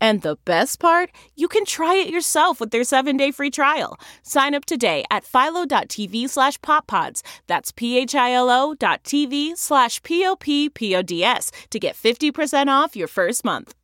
And the best part, you can try it yourself with their seven-day free trial. Sign up today at philo.tv slash poppods. That's p-h-i-l-o dot tv slash p-o-p-p-o-d-s to get 50% off your first month.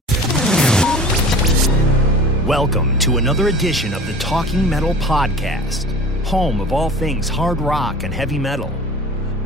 Welcome to another edition of the Talking Metal Podcast, home of all things hard rock and heavy metal.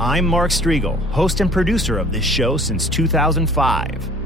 I'm Mark Strigl, host and producer of this show since 2005.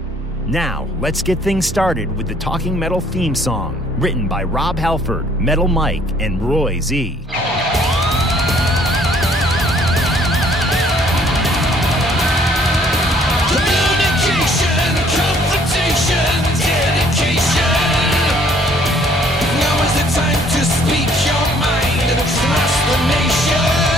Now, let's get things started with the Talking Metal theme song, written by Rob Halford, Metal Mike, and Roy Z.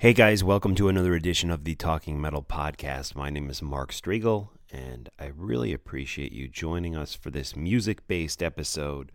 Hey guys, welcome to another edition of the Talking Metal Podcast. My name is Mark Strigl, and I really appreciate you joining us for this music based episode.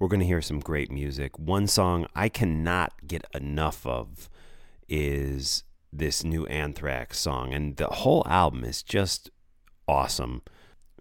We're going to hear some great music. One song I cannot get enough of is this new Anthrax song, and the whole album is just awesome.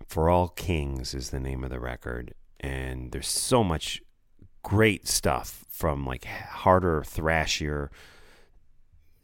For All Kings is the name of the record, and there's so much great stuff from like harder, thrashier,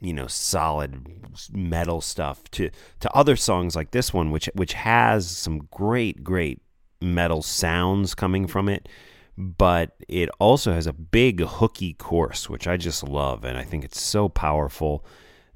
you know solid metal stuff to to other songs like this one which which has some great great metal sounds coming from it but it also has a big hooky chorus which I just love and I think it's so powerful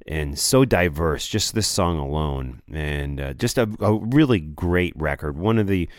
and so diverse just this song alone and uh, just a, a really great record. One of the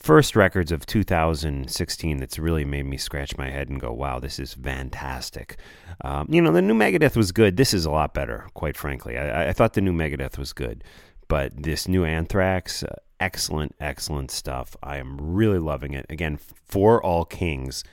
first records of 2016 that's really made me scratch my head and go, wow, this is fantastic. Um, you know, the new Megadeth was good. This is a lot better, quite frankly. I, I thought the new Megadeth was good, but this new Anthrax, uh, excellent, excellent stuff. I am really loving it. Again, for all kings.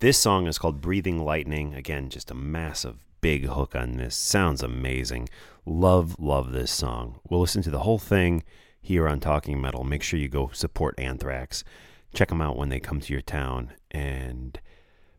This song is called Breathing Lightning. Again, just a massive, big hook on this. Sounds amazing. Love, love this song. We'll listen to the whole thing here on Talking Metal. Make sure you go support Anthrax. Check them out when they come to your town and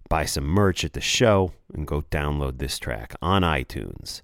buy some merch at the show and go download this track on iTunes.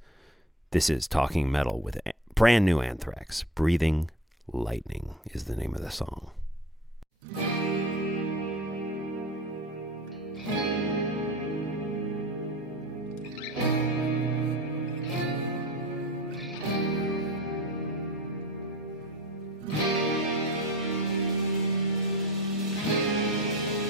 This is Talking Metal with brand new Anthrax. Breathing Lightning is the name of the song.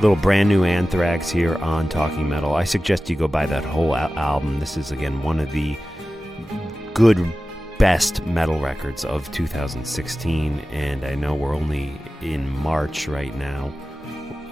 Little brand new Anthrax here on Talking Metal. I suggest you go buy that whole al- album. This is, again, one of the good, best metal records of 2016. And I know we're only in March right now.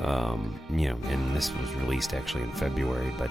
Um, you know, and this was released actually in February. But,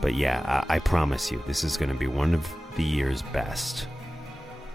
but yeah, I, I promise you, this is going to be one of the year's best.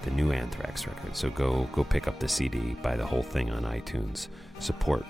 The new Anthrax record. So go go pick up the CD, buy the whole thing on iTunes. Support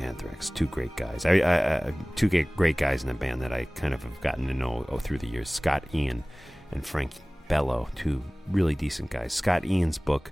Anthrax. Two great guys. I, I, I two great guys in the band that I kind of have gotten to know oh, through the years. Scott Ian and Frank Bello, two really decent guys. Scott Ian's book,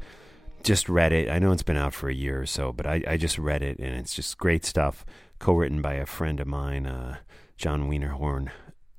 just read it. I know it's been out for a year or so, but I, I just read it and it's just great stuff. Co-written by a friend of mine, uh, Jon Wiederhorn.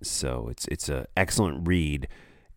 So it's it's a excellent read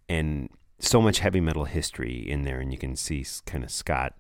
and so much heavy metal history in there, and you can see kind of Scott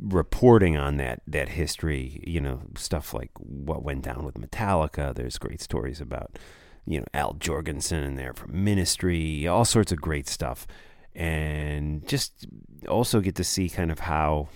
reporting on that that history. You know, stuff like what went down with Metallica. There's great stories about you know Al Jourgensen in there from Ministry, all sorts of great stuff, and just also get to see kind of how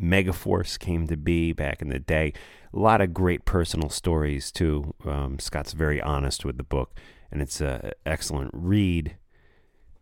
Megaforce came to be back in the day. A lot of great personal stories too. Um, Scott's very honest with the book, and it's an excellent read.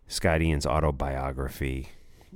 Scott Ian's autobiography,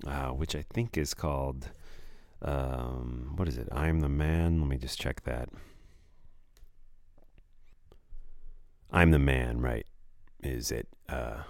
uh, which I think is called, um, what is it? I'm the Man. Let me just check that. I'm the Man, right? Is it? Uh,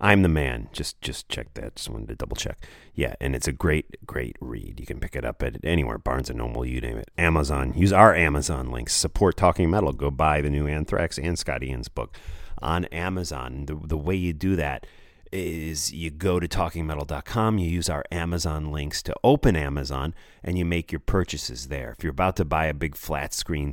I'm the Man. Just just check that. Just wanted to double check. Yeah, and it's a great great read. You can pick it up at anywhere, Barnes and Noble, you name it. Amazon. Use our Amazon links. Support Talking Metal. Go buy the new Anthrax and Scott Ian's book on Amazon. The, the way you do that is you go to talkingmetal.com, you use our Amazon links to open Amazon, and you make your purchases there. If you're about to buy a big flat screen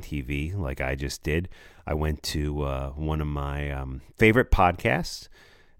TV, like I just did, I went to uh, one of my um, favorite podcasts,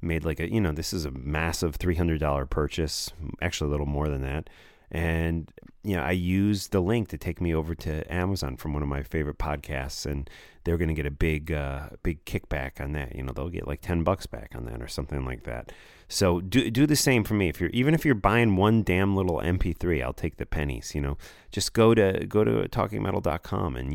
made like a, you know, this is a massive $300 purchase, actually a little more than that. And, you know, I used the link to take me over to Amazon from one of my favorite podcasts, and they're going to get a big, uh, big kickback on that. You know, they'll get like 10 bucks back on that or something like that. So do, do the same for me. If you're, even if you're buying one damn little MP3, I'll take the pennies, you know, just go to, go to talkingmetal.com and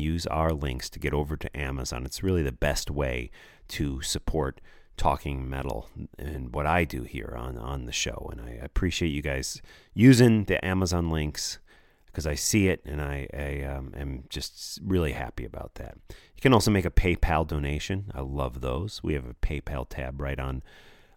use our links to get over to Amazon. It's really the best way to support talking metal and what I do here on on the show. And I appreciate you guys using the Amazon links because I see it and I, I um, am just really happy about that. You can also make a PayPal donation. I love those. We have a PayPal tab right on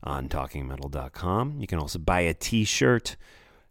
on talkingmetal.com. You can also buy a t-shirt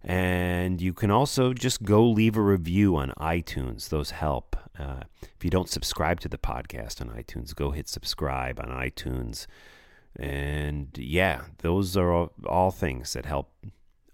and you can also just go leave a review on iTunes. Those help. Uh, if you don't subscribe to the podcast on iTunes, go hit subscribe on iTunes. And yeah, those are all, all things that help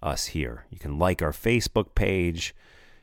us here. You can like our Facebook page.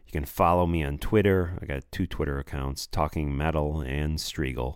You can follow me on Twitter. I got two Twitter accounts, Talking Metal and Strigl.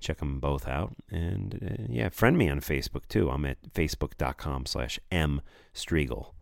Check them both out. And uh, yeah, friend me on Facebook too. I'm at facebook.com slash M mstrigl.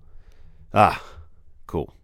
Ah, cool.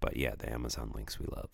But yeah, the Amazon links we love.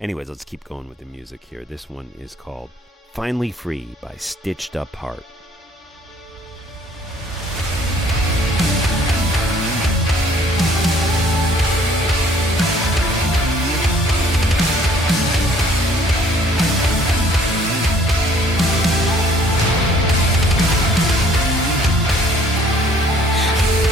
Anyways, let's keep going with the music here. This one is called Finally Free by Stitched Up Heart.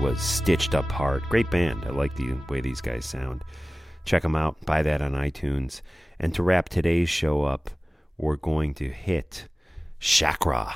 Was Stitched Up. Great band. I like the way these guys sound. Check them out. Buy that on iTunes. And to wrap today's show up, we're going to hit Shakra.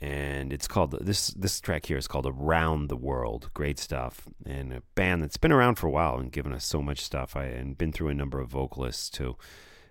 And it's called this this track here is called Around the World. Great stuff. And a band that's been around for a while and given us so much stuff. I and been through a number of vocalists too.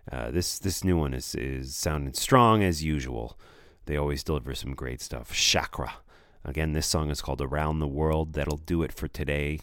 Uh, this this new one is is sounding strong as usual. They always deliver some great stuff. Shakra. Again, this song is called Around the World. That'll do it for today.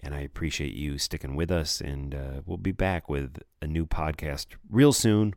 And I appreciate you sticking with us. And uh, we'll be back with a new podcast real soon.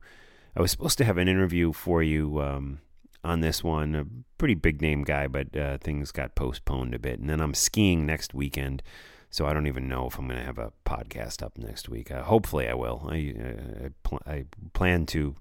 I was supposed to have an interview for you um, on this one. A pretty big name guy, but uh, things got postponed a bit. And then I'm skiing next weekend. So I don't even know if I'm going to have a podcast up next week. Uh, hopefully I will. I, uh, I, pl- I plan to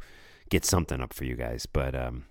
get something up for you guys, but um,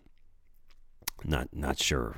not not sure.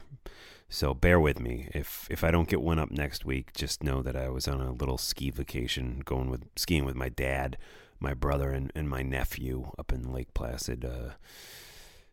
So bear with me. If if I don't get one up next week, just know that I was on a little ski vacation, going with skiing with my dad, my brother, and, and my nephew up in Lake Placid. Uh,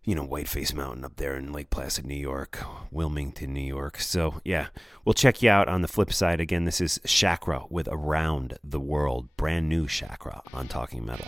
you know, Whiteface Mountain up there in Lake Placid, New York, Wilmington, New York. So yeah, we'll check you out on the flip side. Again, this is Shakra with Around the World, brand new Shakra on Talking Metal.